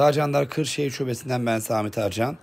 Tarcanlar Kırşehir Şubesi'nden ben Sami Tarcan.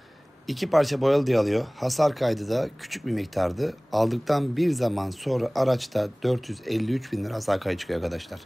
İki parça boyalı diye alıyor. Hasar kaydı da küçük bir miktardı. Aldıktan bir zaman sonra araçta 453 bin lira hasar kaydı çıkıyor arkadaşlar.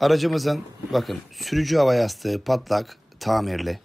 Aracımızın bakın sürücü hava yastığı patlak tamirli.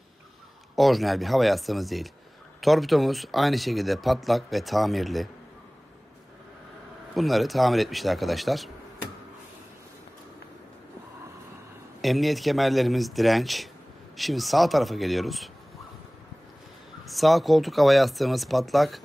Orijinal bir hava yastığımız değil. Torpidomuz aynı şekilde patlak ve tamirli. Bunları tamir etmişler arkadaşlar. Emniyet kemerlerimiz direnç. Şimdi sağ tarafa geliyoruz. Sağ koltuk hava yastığımız patlak.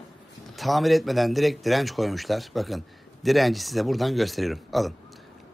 Tamir etmeden direkt direnç koymuşlar. Bakın direnci size buradan gösteriyorum. Alın.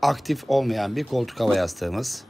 Aktif olmayan bir koltuk hava yastığımız.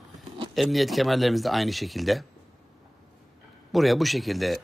Emniyet kemerlerimiz de aynı şekilde. Buraya bu şekilde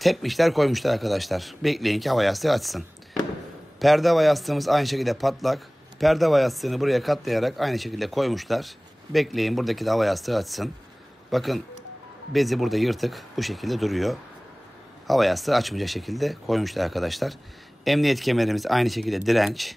tepmişler koymuşlar arkadaşlar. Bekleyin ki hava yastığı açsın. Perde hava yastığımız aynı şekilde patlak. Perde hava yastığını buraya katlayarak aynı şekilde koymuşlar. Bekleyin buradaki de hava yastığı açsın. Bakın bezi burada yırtık. Bu şekilde duruyor. Hava yastığı açmayacak şekilde koymuşlar arkadaşlar. Emniyet kemerimiz aynı şekilde direnç.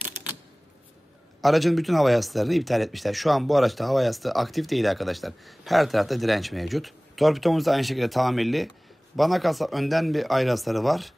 Aracın bütün hava yastıklarını iptal etmişler. Şu an bu araçta hava yastığı aktif değil arkadaşlar. Her tarafta direnç mevcut. Torpidomuz da aynı şekilde tamirli. Bana kalsa önden bir ayrı hasarı var.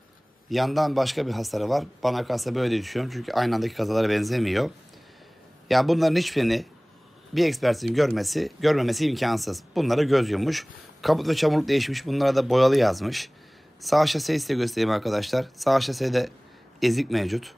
Yandan başka bir hasarı var. Bana kalsa böyle düşünüyorum. Çünkü aynı andaki kazalara benzemiyor. Yani bunların hiçbirini bir ekspertin görmesi, görmemesi imkansız. Bunlara göz yummuş. Kaput ve çamurluk değişmiş. Bunlara da boyalı yazmış. Sağ şaseyi size göstereyim arkadaşlar. Sağ şasede ezik mevcut.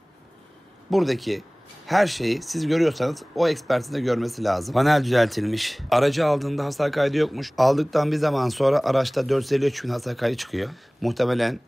Buradaki her şeyi siz görüyorsanız o ekspertin de görmesi lazım. Panel düzeltilmiş. Aracı aldığında hasar kaydı yokmuş. Aldıktan bir zaman sonra araçta 453 bin hasar kaydı çıkıyor. Muhtemelen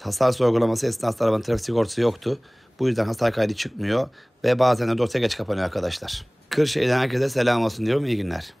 hasar sorgulaması esnasında arabanın trafik sigortası yoktu. Bu yüzden hasar kaydı çıkmıyor ve bazen de dosya geç kapanıyor arkadaşlar. Kırşehir'den herkese selam olsun diyorum. İyi günler.